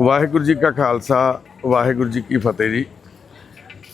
ਵਾਹਿਗੁਰੂ ਜੀ ਕਾ ਖਾਲਸਾ ਵਾਹਿਗੁਰੂ ਜੀ ਕੀ ਫਤਿਹ ਜੀ।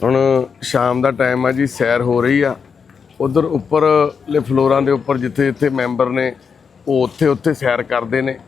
ਹੁਣ ਸ਼ਾਮ ਦਾ ਟਾਈਮ ਆ ਜੀ ਸੈਰ ਹੋ ਰਹੀ ਆ। ਉਧਰ ਉੱਪਰਲੇ ਫਲੋਰਾਂ ਦੇ ਉੱਪਰ ਜਿੱਥੇ ਜਿੱਥੇ ਮੈਂਬਰ ਨੇ ਉਹ ਉੱਥੇ ਉੱਥੇ ਸੈਰ ਕਰਦੇ ਨੇ।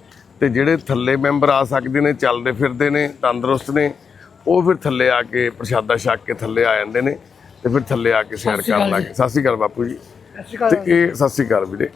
ਤੇ ਜਿਹੜੇ ਥੱਲੇ ਮੈਂਬਰ ਆ ਸਕਦੇ ਨੇ ਚੱਲਦੇ ਫਿਰਦੇ ਨੇ ਤੰਦਰੁਸਤ ਨੇ ਉਹ ਫਿਰ ਥੱਲੇ ਆ ਕੇ ਪ੍ਰਸ਼ਾਦਾ ਛਕ ਕੇ ਥੱਲੇ ਆ ਜਾਂਦੇ ਨੇ ਤੇ ਫਿਰ ਥੱਲੇ ਆ ਕੇ ਸੈਰ ਕਰਨ ਲੱਗੇ ਸਤਿ ਸ਼੍ਰੀ ਅਕਾਲ ਬਾਪੂ ਜੀ। ਤੇ ਇਹ ਸਤਿ ਸ਼੍ਰੀ ਅਕਾਲ ਵੀਰੇ।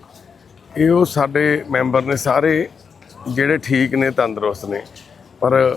ਇਹ ਉਹ ਸਾਡੇ ਮੈਂਬਰ ਨੇ ਸਾਰੇ ਜਿਹੜੇ ਠੀਕ ਨੇ ਤੰਦਰੁਸਤ ਨੇ। ਪਰ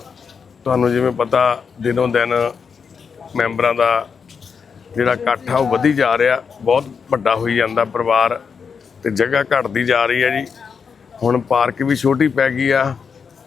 ਤੁਹਾਨੂੰ ਜਿਵੇਂ ਪਤਾ, ਦਿਨੋਂ ਦਿਨ ਮੈਂਬਰਾਂ ਦਾ ਜਿਹੜਾ ਇਕੱਠ ਆ, ਉਹ ਵਧੀ ਜਾ ਰਿਹਾ। ਬਹੁਤ ਵੱਡਾ ਹੋਈ ਜਾਂਦਾ ਪਰਿਵਾਰ ਤੇ ਜਗ੍ਹਾ ਘਟਦੀ ਜਾ ਰਹੀ ਹੈ ਜੀ। ਹੁਣ ਪਾਰਕ ਵੀ ਛੋਟੀ ਪੈ ਗਈ ਆ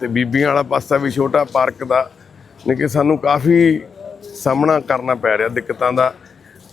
ਤੇ ਬੀਬੀਆਂ ਵਾਲਾ ਪਾਸਾ ਵੀ ਛੋਟਾ ਪਾਰਕ ਦਾ। ਨੇ ਕਿ ਸਾਨੂੰ ਕਾਫੀ ਸਾਹਮਣਾ ਕਰਨਾ ਪੈ ਰਿਹਾ ਦਿੱਕਤਾਂ ਦਾ।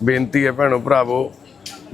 ਬੇਨਤੀ ਹੈ ਭੈਣੋ ਭਰਾਵੋ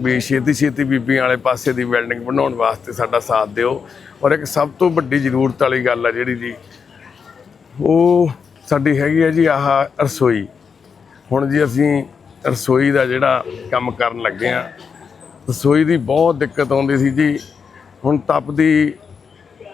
ਵੀ ਛੇਤੀ ਛੇਤੀ ਬੀਬੀਆਂ ਵਾਲੇ ਪਾਸੇ ਦੀ ਬਿਲਡਿੰਗ ਬਣਾਉਣ ਵਾਸਤੇ ਸਾਡਾ ਸਾਥ ਦਿਓ। ਔਰ ਇੱਕ ਸਭ ਤੋਂ ਵੱਡੀ ਜ਼ਰੂਰਤ ਵਾਲੀ ਗੱਲ ਆ ਜਿਹੜੀ ਜੀ ਉਹ ਸਾਡੀ ਹੈਗੀ ਹੈ ਜੀ ਆਹ ਰਸੋਈ। ਹੁਣ ਜੀ ਅਸੀਂ ਰਸੋਈ ਦਾ ਜਿਹੜਾ ਕੰਮ ਕਰਨ ਲੱਗੇ ਆ, ਰਸੋਈ ਦੀ ਬਹੁਤ ਦਿੱਕਤ ਆਉਂਦੀ ਸੀ ਜੀ। ਹੁਣ ਤਪਦੀ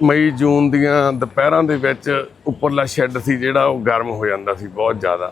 ਮਈ, ਜੂਨ ਦੀਆਂ ਦੁਪਹਿਰਾਂ ਦੇ ਵਿੱਚ ਉੱਪਰਲਾ ਸ਼ੈੱਡ ਸੀ ਜਿਹੜਾ ਉਹ ਗਰਮ ਹੋ ਜਾਂਦਾ ਸੀ ਬਹੁਤ ਜ਼ਿਆਦਾ।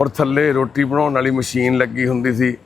ਔਰ ਥੱਲੇ ਰੋਟੀ ਬਣਾਉਣ ਵਾਲੀ ਮਸ਼ੀਨ ਲੱਗੀ ਹੁੰਦੀ ਸੀ,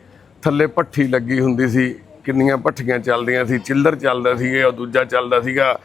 ਥੱਲੇ ਭੱਠੀ ਲੱਗੀ ਹੁੰਦੀ ਸੀ, ਕਿੰਨੀਆਂ ਭੱਠੀਆਂ ਚੱਲਦੀਆਂ ਸੀ ਚਿੱਲਰ ਚੱਲਦਾ ਸੀ ਉਹ ਦੂਜਾ ਚੱਲਦਾ ਸੀਗਾ,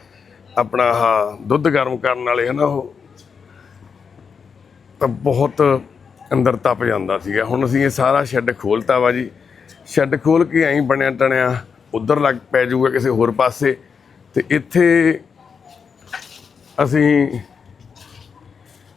ਆਪਣਾ ਆਹ ਦੁੱਧ ਗਰਮ ਕਰਨ ਵਾਲੇ ਹਨਾ ਉਹ। ਤਾਂ ਬਹੁਤ ਅੰਦਰ ਤਪ ਜਾਂਦਾ ਸੀਗਾ। ਹੁਣ ਅਸੀਂ ਇਹ ਸਾਰਾ ਸ਼ੈੱਡ ਖੋਲਤਾ ਵਾ ਜੀ। ਸ਼ੈੱਡ ਖੋਲ ਕੇ ਐਂ ਬਣਿਆ ਟਣਿਆ, ਉਧਰ ਲੱਗ ਪੈ ਜਾਊਗਾ ਕਿਸੇ ਹੋਰ ਪਾਸੇ। ਤੇ ਇੱਥੇ ਅਸੀਂ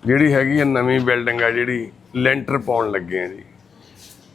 ਜਿਹੜੀ ਹੈਗੀ ਆ ਨਵੀਂ ਬਿਲਡਿੰਗ ਆ, ਜਿਹੜੀ ਲੈਂਟਰ ਪਾਉਣ ਲੱਗੇ ਆ ਜੀ।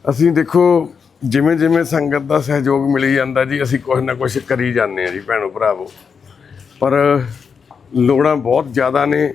ਅਸੀਂ ਦੇਖੋ, ਜਿਵੇਂ ਜਿਵੇਂ ਸੰਗਤ ਦਾ ਸਹਿਯੋਗ ਮਿਲੀ ਜਾਂਦਾ ਜੀ, ਅਸੀਂ ਕੁਝ ਨਾ ਕੁਝ ਕਰੀ ਜਾਂਦੇ ਆ ਜੀ, ਭੈਣੋ ਭਰਾਵੋ। ਪਰ ਲੋੜਾਂ ਬਹੁਤ ਜ਼ਿਆਦਾ ਨੇ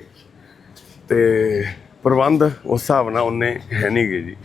ਤੇ ਪ੍ਰਬੰਧ ਉਸ ਹਿਸਾਬ ਨਾਲ ਉਹਨੇ ਹੈ ਨਹੀਂਗੇ ਜੀ।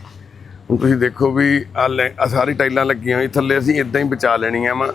ਹੁਣ ਤੁਸੀਂ ਦੇਖੋ ਵੀ ਆ ਆ ਸਾਰੀ ਟਾਈਲਾਂ ਲੱਗੀਆਂ ਹੋਈ ਥੱਲੇ ਅਸੀਂ ਇਦਾਂ ਹੀ ਬਚਾ ਲੈਣੀਆਂ ਵਾ।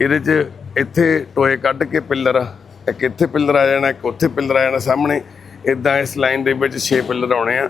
ਇਹਦੇ 'ਚ ਇੱਥੇ ਟੋਏ ਕੱਢ ਕੇ ਪਿੱਲਰ, ਇੱਕ ਇੱਥੇ ਪਿੱਲਰ ਆ ਜਾਣਾ, ਇੱਕ ਉੱਥੇ ਪਿੱਲਰ ਆ ਜਾਣਾ ਸਾਹਮਣੇ। ਇਦਾਂ ਇਸ ਲਾਈਨ ਦੇ ਵਿੱਚ 6 ਪਿੱਲਰ ਆਉਣੇ ਆ।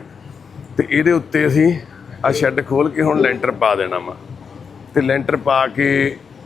ਤੇ ਇਹਦੇ ਉੱਤੇ ਅਸੀਂ ਆ ਸ਼ੈੱਡ ਖੋਲ ਕੇ ਹੁਣ ਲੈਂਟਰ ਪਾ ਦੇਣਾ ਵਾ। ਤੇ ਲੈਂਟਰ ਪਾ ਕੇ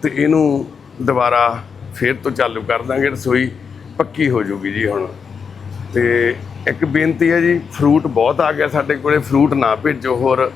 ਤੇ ਇਹਨੂੰ ਦੁਬਾਰਾ ਫੇਰ ਤੋਂ ਚਾਲੂ ਕਰ ਦਾਂਗੇ, ਰਸੋਈ ਪੱਕੀ ਹੋ ਜੂਗੀ ਜੀ ਹੁਣ। ਤੇ ਇੱਕ ਬੇਨਤੀ ਹੈ ਜੀ ਫਰੂਟ ਬਹੁਤ ਆ ਗਿਆ ਸਾਡੇ ਕੋਲੇ ਫਰੂਟ ਨਾ ਭੇਜੋ ਹੋਰ,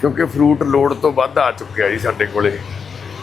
ਕਿਉਂਕਿ ਫਰੂਟ ਲੋੜ ਤੋਂ ਵੱਧ ਆ ਚੁੱਕਿਆ ਜੀ ਸਾਡੇ ਕੋਲੇ।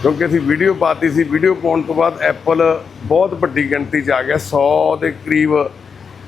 ਕਿਉਂਕਿ ਅਸੀਂ ਵੀਡੀਓ ਪਾਤੀ ਸੀ ਵੀਡੀਓ ਪਾਉਣ ਤੋਂ ਬਾਅਦ ਐਪਲ ਬਹੁਤ ਵੱਡੀ ਗਿਣਤੀ 'ਚ ਆ ਗਿਆ 100 ਦੇ ਕਰੀਬ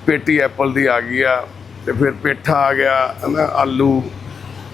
ਪੇਟੀ ਐਪਲ ਦੀ ਆ ਗਈ ਆ, ਤੇ ਫਿਰ ਪੇਠਾ ਆ ਗਿਆ, ਹਨਾ, ਆਲੂ,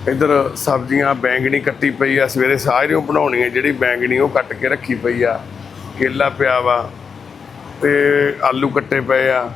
ਇਧਰ ਸਬਜ਼ੀਆਂ, ਬੈਂਗਣੀ ਕੱਟੀ ਪਈ ਆ, ਸਵੇਰੇ ਸਾਰਿਆਂ ਬਣਾਉਣੀ ਹੈ ਜਿਹੜੀ ਬੈਂਗਣੀ ਉਹ ਕੱਟ ਕੇ ਰੱਖੀ ਪਈ ਆ, ਕੇਲਾ ਪਿਆ ਵਾ, ਤੇ ਆਲੂ ਕੱਟੇ ਪਏ ਆ।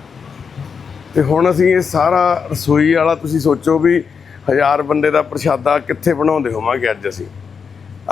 ਤੇ ਹੁਣ ਅਸੀਂ ਇਹ ਸਾਰਾ ਰਸੋਈ ਵਾਲਾ ਤੁਸੀਂ ਸੋਚੋ ਵੀ ਹਜ਼ਾਰ ਬੰਦੇ ਦਾ ਪ੍ਰਸ਼ਾਦਾ ਕਿੱਥੇ ਬਣਾਉਂਦੇ ਹੋਵਾਂਗੇ ਅੱਜ ਅਸੀਂ।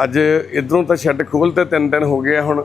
ਅੱਜ ਇਧਰੋਂ ਤਾਂ ਸ਼ੈੱਡ ਖੋਲ ਤੇ ਤਿੰਨ ਦਿਨ ਹੋ ਗਏ ਹੁਣ।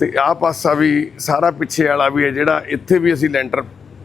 ਤੇ ਆਹ ਪਾਸਾ ਵੀ ਸਾਰਾ ਪਿੱਛੇ ਵਾਲਾ ਵੀ ਹੈ ਜਿਹੜਾ ਇੱਥੇ ਵੀ ਅਸੀਂ ਲੈਂਟਰ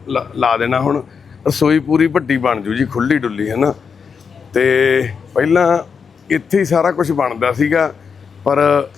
ਲਾ ਲਾ ਦੇਣਾ ਹੁਣ। ਰਸੋਈ ਪੂਰੀ ਵੱਡੀ ਬਣ ਜੂ ਜੀ ਖੁੱਲੀ ਡੁੱਲੀ ਹੈ ਨਾ। ਤੇ ਪਹਿਲਾਂ ਇੱਥੇ ਹੀ ਸਾਰਾ ਕੁਝ ਬਣਦਾ ਸੀਗਾ, ਪਰ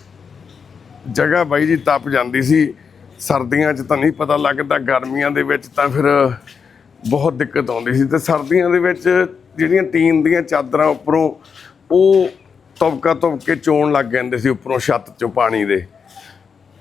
ਜਗ੍ਹਾ ਬਾਈ ਜੀ ਤਪ ਜਾਂਦੀ ਸੀ। ਸਰਦੀਆਂ 'ਚ ਤਾਂ ਨਹੀਂ ਪਤਾ ਲੱਗਦਾ, ਗਰਮੀਆਂ ਦੇ ਵਿੱਚ ਤਾਂ ਫਿਰ ਬਹੁਤ ਦਿੱਕਤ ਆਉਂਦੀ ਸੀ। ਤੇ ਸਰਦੀਆਂ ਦੇ ਵਿੱਚ ਜਿਹੜੀਆਂ ਟੀਨ ਦੀਆਂ ਚਾਦਰਾਂ ਉੱਪਰੋਂ ਉਹ ਤਬਕਾ ਤਬਕ ਚੋਣ ਲੱਗ ਜਾਂਦੇ ਸੀ, ਉੱਪਰੋਂ ਛੱਤ 'ਚੋਂ ਪਾਣੀ ਦੇ।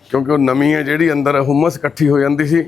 ਕਿਉਂਕਿ ਉਹ ਨਮੀ ਹੈ ਜਿਹੜੀ ਅੰਦਰ ਹੁਮਸ ਇਕੱਠੀ ਹੋ ਜਾਂਦੀ ਸੀ।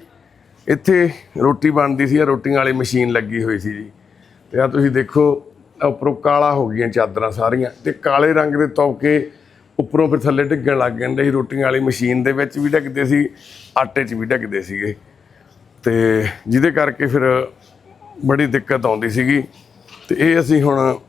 ਇੱਥੇ ਰੋਟੀ ਬਣਦੀ ਸੀ ਆ ਰੋਟੀਆਂ ਵਾਲੀ ਮਸ਼ੀਨ ਲੱਗੀ ਹੋਈ ਸੀ ਜੀ। ਤੇ ਆ ਤੁਸੀਂ ਦੇਖੋ ਉੱਪਰੋਂ ਕਾਲਾ ਹੋ ਗਈਆਂ ਚਾਦਰਾਂ ਸਾਰੀਆਂ ਤੇ ਕਾਲੇ ਰੰਗ ਦੇ ਤਬਕੇ ਉੱਪਰੋਂ ਫਿਰ ਥੱਲੇ ਡਿੱਗਣ ਲੱਗ ਜਾਂਦੇ ਸੀ, ਰੋਟੀਆਂ ਵਾਲੀ ਮਸ਼ੀਨ ਦੇ ਵਿੱਚ ਵੀ ਡਿੱਗਦੇ ਸੀ, ਆਟੇ 'ਚ ਵੀ ਡਿੱਗਦੇ ਸੀਗੇ। ਤੇ ਜਿਹਦੇ ਕਰਕੇ ਫਿਰ ਬੜੀ ਦਿੱਕਤ ਆਉਂਦੀ ਸੀਗੀ। ਤੇ ਇਹ ਅਸੀਂ ਹੁਣ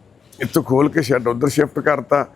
ਇੱਥੋਂ ਖੋਲ ਕੇ ਸ਼ੈੱਡ ਉਧਰ ਸ਼ਿਫਟ ਕਰਤਾ।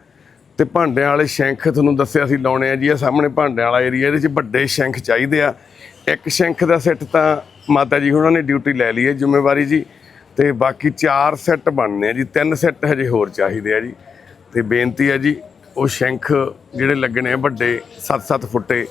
ਤੇ ਭਾਂਡਿਆਂ ਵਾਲੇ ਸ਼ੈਂਖ ਤੁਹਾਨੂੰ ਦੱਸਿਆ ਸੀ, ਲਾਉਣੇ ਆ ਜੀ, ਇਹ ਸਾਹਮਣੇ ਭਾਂਡਿਆਂ ਵਾਲਾ ਏਰੀਆ ਇਹਦੇ 'ਚ ਵੱਡੇ ਸ਼ੈਂਖ ਚਾਹੀਦੇ ਆ। ਇੱਕ ਸ਼ੈਂਖ ਦਾ ਸੈੱਟ ਤਾਂ ਮਾਤਾ ਜੀ ਉਹਨਾਂ ਨੇ ਡਿਊਟੀ ਲੈ ਲਈ ਹੈ, ਜ਼ਿੰਮੇਵਾਰੀ ਜੀ। ਤੇ ਬਾਕੀ ਚਾਰ ਸੈੱਟ ਬਣਨੇ ਆ ਜੀ, ਤਿੰਨ ਸੈੱਟ ਹਜੇ ਹੋਰ ਚਾਹੀਦੇ ਆ ਜੀ। ਤੇ ਬੇਨਤੀ ਹੈ ਜੀ ਉਹ ਸ਼ੈਂਖ ਜਿਹੜੇ ਲੱਗਣੇ ਆ ਵੱਡੇ 7-7 ਫੁੱਟੇ,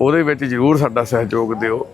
ਉਹਦੇ ਵਿੱਚ ਜ਼ਰੂਰ ਸਾਡਾ ਸਹਿਯੋਗ ਦਿਓ।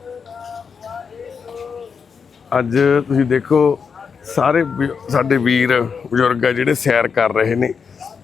ਅੱਜ ਤੁਸੀਂ ਦੇਖੋ, ਸਾਰੇ ਵੀ- ਸਾਡੇ ਵੀਰ ਬਜ਼ੁਰਗ ਆ ਜਿਹੜੇ ਸੈਰ ਕਰ ਰਹੇ ਨੇ,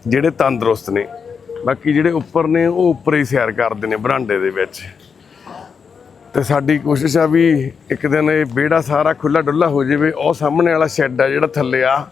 ਜਿਹੜੇ ਤੰਦਰੁਸਤ ਨੇ। ਬਾਕੀ ਜਿਹੜੇ ਉੱਪਰ ਨੇ, ਉਹ ਉੱਪਰ ਹੀ ਸੈਰ ਕਰਦੇ ਨੇ ਬਰਾਂਡੇ ਦੇ ਵਿੱਚ। ਤੇ ਸਾਡੀ ਕੋਸ਼ਿਸ਼ ਆ ਵੀ ਇੱਕ ਦਿਨ ਇਹ ਵਿਹੜਾ ਸਾਰਾ ਖੁੱਲਾ ਡੁੱਲਾ ਹੋ ਜਾਵੇ, ਉਹ ਸਾਹਮਣੇ ਵਾਲਾ ਸ਼ੈੱਡ ਆ ਜਿਹੜਾ ਥੱਲੇ ਆ,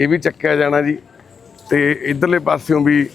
ਇਹ ਵੀ ਚੱਕਿਆ ਜਾਣਾ ਜੀ। ਤੇ ਇਧਰਲੇ ਪਾਸਿਓਂ ਵੀ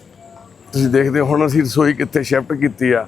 ਤੁਸੀਂ ਦੇਖਦੇ ਹੋ, ਹੁਣ ਅਸੀਂ ਰਸੋਈ ਕਿੱਥੇ ਸ਼ਿਫਟ ਕੀਤੀ ਆ।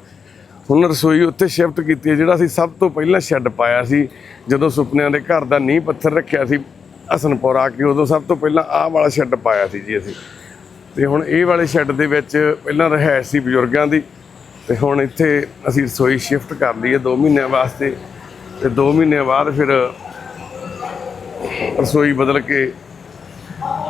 ਹੁਣ ਰਸੋਈ ਉੱਥੇ ਸ਼ਿਫਟ ਕੀਤੀ ਹੈ ਜਿਹੜਾ ਅਸੀਂ ਸਭ ਤੋਂ ਪਹਿਲਾਂ ਸ਼ੈੱਡ ਪਾਇਆ ਸੀ, ਜਦੋਂ ਸੁਪਨਿਆਂ ਦੇ ਘਰ ਦਾ ਨੀਂਹ ਪੱਥਰ ਰੱਖਿਆ ਸੀ, ਹਸਨਪੁਰ ਆ ਕੇ ਉਦੋਂ ਸਭ ਤੋਂ ਪਹਿਲਾਂ ਆਹ ਵਾਲਾ ਸ਼ੈੱਡ ਪਾਇਆ ਸੀ ਜੀ ਅਸੀਂ। ਤੇ ਹੁਣ ਇਹ ਵਾਲੇ ਸ਼ੈੱਡ ਦੇ ਵਿੱਚ ਪਹਿਲਾਂ ਰਹਿائش ਸੀ ਬਜ਼ੁਰਗਾਂ ਦੀ, ਤੇ ਹੁਣ ਇੱਥੇ ਅਸੀਂ ਰਸੋਈ ਸ਼ਿਫਟ ਕਰ ਲਈ ਹੈ 2 ਮਹੀਨਿਆਂ ਵਾਸਤੇ। ਤੇ 2 ਮਹੀਨਿਆਂ ਬਾਅਦ ਫਿਰ ਰਸੋਈ ਬਦਲ ਕੇ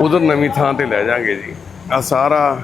ਉਧਰ ਨਵੀਂ ਥਾਂ ਤੇ ਲੈ ਜਾਾਂਗੇ ਜੀ। ਆ ਸਾਰਾ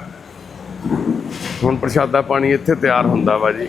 ਹੁਣ ਪ੍ਰਸ਼ਾਦਾ ਪਾਣੀ ਇੱਥੇ ਤਿਆਰ ਹੁੰਦਾ ਵਾ ਜੀ।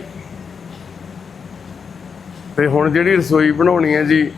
ਤੇ ਹੁਣ ਜਿਹੜੀ ਰਸੋਈ ਬਣਾਉਣੀ ਹੈ ਜੀ,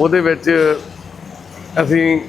ਉਹਦੇ ਵਿੱਚ ਅਸੀਂ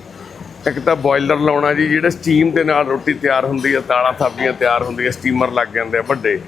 ਇੱਕ ਤਾਂ ਬੋਇਲਰ ਲਾਉਣਾ ਜੀ, ਜਿਹੜਾ ਸਟੀਮ ਦੇ ਨਾਲ ਰੋਟੀ ਤਿਆਰ ਹੁੰਦੀ ਹੈ, ਦਾਲਾਂ ਥਾਪੀਆਂ ਤਿਆਰ ਹੁੰਦੀਆਂ, ਸਟੀਮਰ ਲੱਗ ਜਾਂਦੇ ਆ ਵੱਡੇ।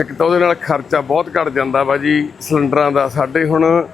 ਇੱਕ ਤਾਂ ਉਹਦੇ ਨਾਲ ਖਰਚਾ ਬਹੁਤ ਘਟ ਜਾਂਦਾ ਵਾ ਜੀ, ਸਿਲੰਡਰਾਂ ਦਾ। ਸਾਡੇ ਹੁਣ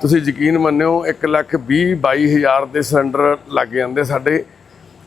ਤੁਸੀਂ ਯਕੀਨ ਮੰਨਿਓ 1 ਲੱਖ 20 22 ਹਜ਼ਾਰ ਦੇ ਸਿਲੰਡਰ ਲੱਗ ਜਾਂਦੇ ਸਾਡੇ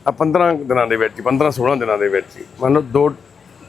ਆ 15 ਦਿਨਾਂ ਦੇ ਵਿੱਚ 15 16 ਦਿਨਾਂ ਦੇ ਵਿੱਚ ਮੰਨ ਲਓ 2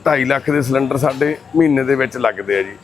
2.5 ਲੱਖ ਦੇ ਸਿਲੰਡਰ ਸਾਡੇ ਮਹੀਨੇ ਦੇ ਵਿੱਚ ਲੱਗਦੇ ਆ ਜੀ।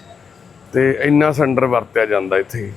ਤੇ ਇੰਨਾ ਸਿਲੰਡਰ ਵਰਤਿਆ ਜਾਂਦਾ ਇੱਥੇ।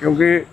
ਕਿਉਂਕਿ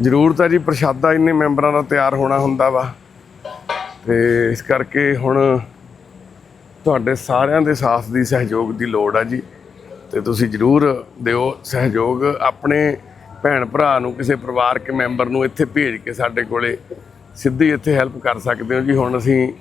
ਜ਼ਰੂਰਤ ਹੈ ਜੀ, ਪ੍ਰਸ਼ਾਦਾ ਇੰਨੇ ਮੈਂਬਰਾਂ ਦਾ ਤਿਆਰ ਹੋਣਾ ਹੁੰਦਾ ਵਾ। ਤੇ ਇਸ ਕਰਕੇ ਹੁਣ ਤੁਹਾਡੇ ਸਾਰਿਆਂ ਦੇ ਸਾਥ ਦੀ ਸਹਿਯੋਗ ਦੀ ਲੋੜ ਆ ਜੀ। ਤੇ ਤੁਸੀਂ ਜਰੂਰ ਦਿਓ ਸਹਿਯੋਗ ਆਪਣੇ ਭੈਣ ਭਰਾ ਨੂੰ, ਕਿਸੇ ਪਰਿਵਾਰਕ ਮੈਂਬਰ ਨੂੰ ਇੱਥੇ ਭੇਜ ਕੇ ਸਾਡੇ ਕੋਲੇ ਸਿੱਧੀ ਇੱਥੇ ਹੈਲਪ ਕਰ ਸਕਦੇ ਹੋ ਜੀ। ਹੁਣ ਅਸੀਂ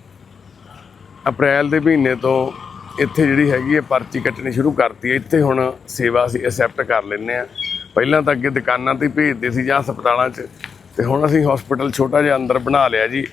ਅਪ੍ਰੈਲ ਦੇ ਮਹੀਨੇ ਤੋਂ ਇੱਥੇ ਜਿਹੜੀ ਹੈਗੀ ਹੈ ਪਰਚੀ ਕੱਟਣੀ ਸ਼ੁਰੂ ਕਰਤੀ ਹੈ। ਇੱਥੇ ਹੁਣ ਸੇਵਾ ਅਸੀਂ ਐਕਸੈਪਟ ਕਰ ਲੈਂਦੇ ਆ ਪਹਿਲਾਂ ਤਾਂ ਅੱਗੇ ਦੁਕਾਨਾਂ ਤੇ ਭੇਜਦੇ ਸੀ ਜਾਂ ਹਸਪਤਾਲਾਂ 'ਚ। ਤੇ ਹੁਣ ਅਸੀਂ ਹਸਪੀਟਲ ਛੋਟਾ ਜਿਹਾ ਅੰਦਰ ਬਣਾ ਲਿਆ ਜੀ।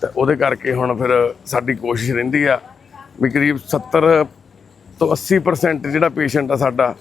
ਤਾਂ ਉਹਦੇ ਕਰਕੇ ਹੁਣ ਫਿਰ ਸਾਡੀ ਕੋਸ਼ਿਸ਼ ਰਹਿੰਦੀ ਆ ਵੀ ਕਰੀਬ 70 ਤੋਂ 80% ਜਿਹੜਾ ਪੇਸ਼ੈਂਟ ਆ ਸਾਡਾ,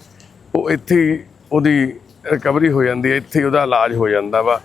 ਉਹ ਇੱਥੇ ਹੀ ਉਹਦੀ ਰਿਕਵਰੀ ਹੋ ਜਾਂਦੀ ਹੈ ਇੱਥੇ ਉਹਦਾ ਇਲਾਜ ਹੋ ਜਾਂਦਾ ਵਾ।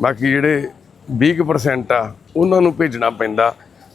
ਬਾਕੀ ਜਿਹੜੇ 20% ਆ, ਉਹਨਾਂ ਨੂੰ ਭੇਜਣਾ ਪੈਂਦਾ।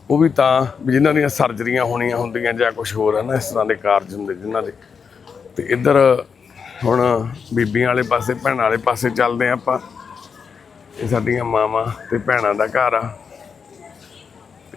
ਉਹ ਵੀ ਤਾਂ ਵੀ ਜਿਨ੍ਹਾਂ ਦੀਆਂ ਸਰਜਰੀਆਂ ਹੋਣੀਆਂ ਹੁੰਦੀਆਂ ਜਾਂ ਕੁਝ ਹੋਰ ਹੈ ਨਾ, ਇਸ ਤਰ੍ਹਾਂ ਦੇ ਕਾਰਜ ਹੁੰਦੇ ਜਿਨ੍ਹਾਂ ਦੇ। ਤੇ ਇੱਧਰ ਹੁਣ ਬੀਬੀਆਂ ਵਾਲੇ ਪਾਸੇ, ਭੈਣਾਂ ਵਾਲੇ ਪਾਸੇ ਚੱਲਦੇ ਆ ਆਪਾਂ। ਇਹ ਸਾਡੀਆਂ ਮਾਵਾਂ ਤੇ ਭੈਣਾਂ ਦਾ ਘਰ ਆ।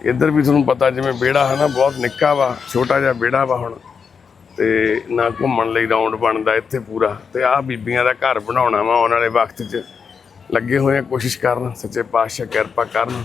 ਇੱਧਰ ਵੀ ਤੁਹਾਨੂੰ ਪਤਾ ਜਿਵੇਂ ਵਿਹੜਾ ਹੈ ਨਾ, ਬਹੁਤ ਨਿੱਕਾ ਵਾ, ਛੋਟਾ ਜਿਹਾ ਵਿਹੜਾ ਵਾ ਹੁਣ। ਤੇ ਨਾ ਘੁੰਮਣ ਲਈ ਰਾਉਂਡ ਬਣਦਾ ਇੱਥੇ ਪੂਰਾ। ਤੇ ਆਹ ਬੀਬੀਆਂ ਦਾ ਘਰ ਬਣਾਉਣਾ ਵਾ, ਆਉਣ ਵਾਲੇ ਵਕਤ 'ਚ। ਲੱਗੇ ਹੋਏ ਆ ਕੋਸ਼ਿਸ਼ ਕਰਨ, ਸੱਚੇ ਪਾਤਸ਼ਾਹ ਕਿਰਪਾ ਕਰਨ।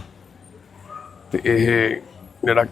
ਤੇ ਇਹ ਜਿਹੜਾ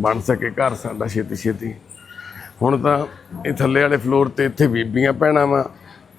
ਬਣ ਸਕੇ ਘਰ ਸਾਡਾ ਛੇਤੀ ਛੇਤੀ। ਹੁਣ ਤਾਂ ਇਹ ਥੱਲੇ ਵਾਲੇ ਫਲੋਰ ਤੇ ਇੱਥੇ ਬੀਬੀਆਂ ਭੈਣਾਂ ਵਾ,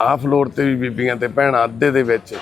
ਆਹ ਫਲੋਰ ਤੇ ਵੀ ਬੀਬੀਆਂ ਤੇ ਭੈਣਾਂ ਅੱਧੇ ਦੇ ਵਿੱਚ।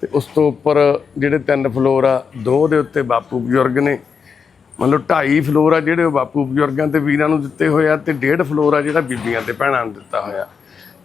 ਤੇ ਉਸ ਤੋਂ ਉੱਪਰ ਜਿਹੜੇ ਤਿੰਨ ਫਲੋਰ ਆ, ਦੋ ਦੇ ਉੱਤੇ ਬਾਪੂ ਬਜ਼ੁਰਗ ਨੇ। ਮਤਲਬ ਢਾਈ ਫਲੋਰ ਆ ਜਿਹੜੇ ਉਹ ਬਾਪੂ ਬਜ਼ੁਰਗਾਂ ਤੇ ਵੀਰਾਂ ਨੂੰ ਦਿੱਤੇ ਹੋਏ ਆ ਤੇ ਡੇਢ ਫਲੋਰ ਆ ਜਿਹੜਾ ਬੀਬੀਆਂ ਤੇ ਭੈਣਾਂ ਨੂੰ ਦਿੱਤਾ ਹੋਇਆ।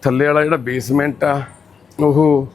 ਥੱਲੇ ਵਾਲਾ ਜਿਹੜਾ ਬੇਸਮੈਂਟ ਆ, ਉਹ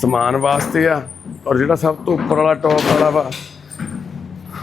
ਸਮਾਨ ਵਾਸਤੇ ਆ ਔਰ ਜਿਹੜਾ ਸਭ ਤੋਂ ਉੱਪਰ ਵਾਲਾ ਟੌਪ ਵਾਲਾ ਵਾ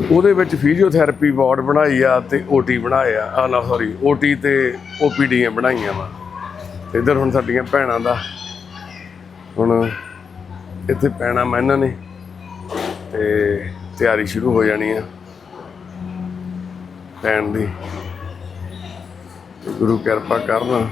ਉਹਦੇ ਵਿੱਚ ਫਿਜ਼ੀਓਥੈਰੇਪੀ ਵਾਰਡ ਬਣਾਈ ਆ ਤੇ ਓਟੀ ਬਣਾਇਆ ਆ। ਨਾ ਸੌਰੀ ਓਟੀ ਤੇ ਓਪੀਡੀਆਂ ਬਣਾਈਆਂ ਵਾ। ਤੇ ਇੱਧਰ ਹੁਣ ਸਾਡੀਆਂ ਭੈਣਾਂ ਦਾ, ਹੁਣ ਇੱਥੇ ਪੈਣਾ ਮੈਂ ਇਹਨਾਂ ਨੇ, ਤੇ ਤਿਆਰੀ ਸ਼ੁਰੂ ਹੋ ਜਾਣੀ ਆ ਪੈਣ ਦੀ। ਗੁਰੂ ਕਿਰਪਾ ਕਰਨ।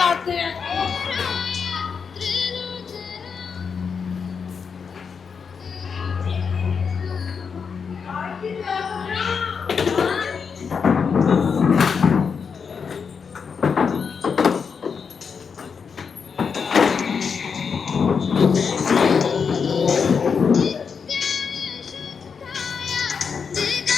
எல்லாத்தையும்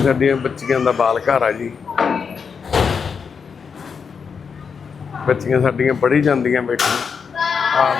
ਇਹ ਸਾਡੀਆਂ ਬੱਚੀਆਂ ਦਾ ਬਾਲ ਘਰ ਆ ਜੀ। ਬੱਚੀਆਂ ਸਾਡੀਆਂ ਪੜ੍ਹੀ ਜਾਂਦੀਆਂ ਬੈਠੀਆਂ। ਹਾਂ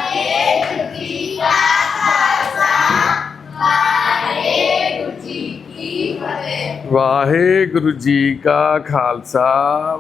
ਵਾਹਿਗੁਰੂ ਜੀ ਕਾ ਖਾਲਸਾ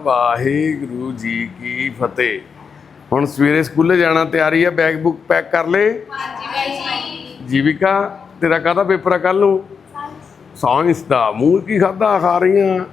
ਵਾਹਿਗੁਰੂ ਜੀ ਕੀ ਫਤਿਹ। ਹੁਣ ਸਵੇਰੇ ਸਕੂਲੇ ਜਾਣਾ ਤਿਆਰੀ ਆ ਬੈਗ ਬੁੱਕ ਪੈਕ ਕਰ ਲੈ। ਜੀਵਿਕਾ ਤੇਰਾ ਕਾਹਦਾ ਪੇਪਰ ਆ ਕੱਲ ਨੂੰ? ਸਾਇੰਸ ਦਾ ਮੂੰਹ ਕੀ ਖਾਦਾ ਖਾ ਰਹੀਆਂ?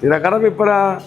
ਤੇਰਾ ਕਾਹਦਾ ਪੇਪਰ ਆ?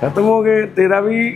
ਖਤਮ ਹੋ ਗਏ ਤੇਰਾ ਵੀ?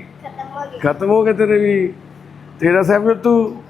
ਖਤਮ ਹੋ ਗਏ। ਤੇਰੇ ਵੀ? ਤੇਰਾ ਸਾਹਿਬ ਤੂੰ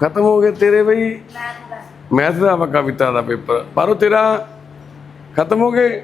ਖਤਮ ਹੋ ਗਏ ਤੇਰੇ ਬਈ? ਮੈਥ ਦਾ ਵਾ ਕਵਿਤਾ ਦਾ ਪੇਪਰ। ਪਰ ਉਹ ਤੇਰਾ? ਖਤਮ ਹੋ ਗਏ?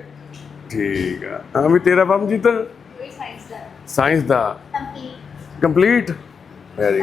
ਠੀਕ ਆ। ਹਾਂ ਵੀ ਤੇਰਾ ਬੰਮਜੀਤ ਸਾਇੰਸ ਦਾ? ਕੰਪਲੀਟ ਵੈਰੀ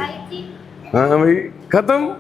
ਹਾਂ ਬਈ। ਖਤਮ?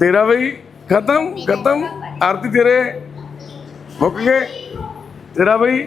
ਤੇਰਾ ਬਈ? ਖਤਮ ਖਤਮ। ਆਰਤੀ ਤੇਰੇ ਮੁੱਕ ਗਏ। ਤੇਰਾ ਬਈ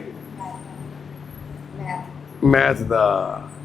ਮੈਥ ਦਾ।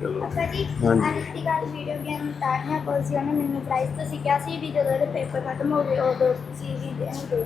ਚਲੋ। ਜੀ ਹਾਂਜੀ। ਗੱਲ ਵੀਡੀਓ ਗੇਮ ਤਾਰਨਾ ਕੋਲ ਸੀ ਉਹਨੇ ਮੈਨੂੰ ਪ੍ਰਾਈਜ਼ ਤੁਸੀਂ ਕਿਹਾ ਸੀ ਵੀ ਜਦੋਂ ਇਹਦੇ ਪੇਪਰ ਖਤਮ ਹੋ ਗਏ ਉਦੋਂ ਤੁਸੀਂ ਵੀ ਦੇਣ। ਦੇ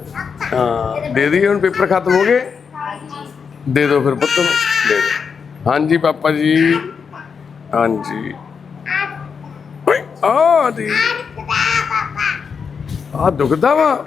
ਹਾਂ ਦੇ ਦਈਏ ਹੁਣ ਪੇਪਰ ਖਤਮ ਹੋ ਗਏ? ਦੇ ਦਿਓ ਫਿਰ ਪੁੱਤ ਨੂੰ ਦੇ ਦਿਓ ਹਾਂਜੀ ਪਾਪਾ ਜੀ। ਹਾਂਜੀ। ਓਏ ਆ ਦੀ ਆ ਦੁਖਦਾ ਵਾ?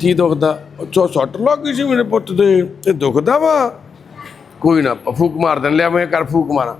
ਕੀ ਦੁਖਦਾ? ਅੱਛਾ ਸੱਟ ਲੱਗ ਗਈ ਸੀ ਮੇਰੇ ਪੁੱਤ ਦੇ। ਇਹ ਦੁਖਦਾ ਵਾ? ਕੋਈ ਨਾ ਫੂਕ ਮਾਰ ਦੇਣ ਲਿਆ ਮੈਂ ਕਰ ਫੂਕ ਮਾਰਾਂ।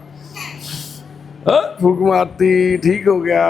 ਹਾਂ? ਫੂਕ ਮਾਰਤੀ, ਠੀਕ ਹੋ ਗਿਆ।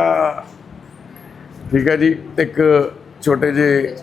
ਠੀਕ ਹੈ ਜੀ, ਇੱਕ ਛੋਟੇ ਜਿਹੇ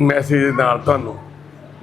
ਮੈਸੇਜ ਦੇ ਨਾਲ ਤੁਹਾਨੂੰ।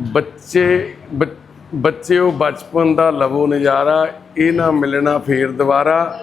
ਬੱਚੇ, ਬ- ਬੱਚਿਓ, ਬਚਪਨ ਦਾ ਲਵੋ ਨਜ਼ਾਰਾ, ਇਹ ਨਾ ਮਿਲਣਾ ਫੇਰ ਦੁਬਾਰਾ।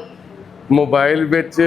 ਮੋਬਾਈਲ ਵਿੱਚ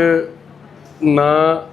ਨਾ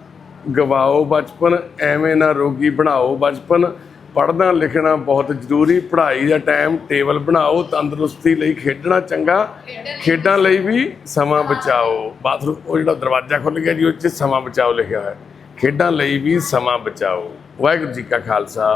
ਗਵਾਓ ਬਚਪਨ, ਐਵੇਂ ਨਾ ਰੋਗੀ ਬਣਾਓ ਬਚਪਨ। ਪੜ੍ਹਨਾ ਲਿਖਣਾ ਬਹੁਤ ਜ਼ਰੂਰੀ, ਪੜ੍ਹਾਈ ਦਾ ਟਾਈਮ ਟੇਬਲ ਬਣਾਓ, ਤੰਦਰੁਸਤੀ ਲਈ ਖੇਡਣਾ ਚੰਗਾ, ਖੇਡਾਂ ਲਈ ਵੀ ਸਮਾਂ ਬਚਾਓ। ਬਾਥਰੂਮ, ਉਹ ਜਿਹੜਾ ਦਰਵਾਜ਼ਾ ਖੁੱਲ ਗਿਆ ਜੀ, ਉਹ 'ਚ ਸਮਾਂ ਬਚਾਓ ਲਿਖਿਆ ਹੋਇਆ। ਖੇਡਾਂ ਲਈ ਵੀ ਸਮਾਂ ਬਚਾਓ। ਵਾਹਿਗੁਰੂ ਜੀ ਕਾ ਖਾਲਸਾ,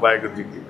ਵਾਹਿਗੁਰੂ ਜੀ ਕੀ